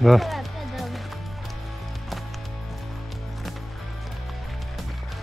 Da.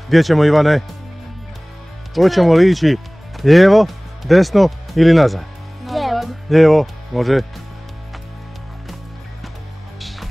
Gdje ćemo Ivane? Hoćemo li ići lijevo, desno ili nazad? Lijevo. Lijevo, može.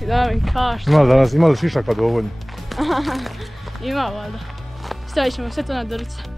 Da mi kaš. Ima li danas, ima li šišaka dovoljno? Ima valjda. Stavit ćemo sve to na drce.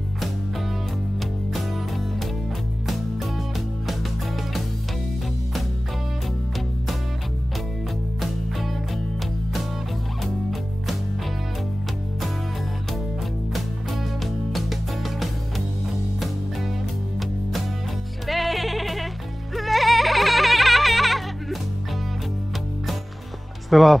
Stela,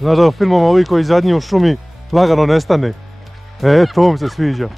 znaš da u filmama ovi koji zadnji u šumi lagano nestane. E, to mi se sviđa.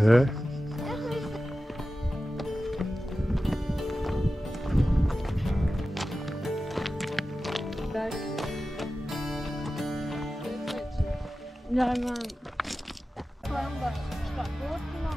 É. Ja imam pamba, Vamos potpuno,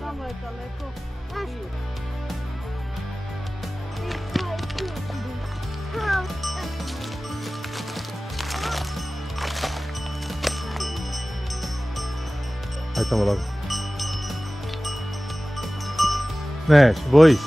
tamo je daleko. Znaš, ti taj tu. Aí tamo logo. né bois.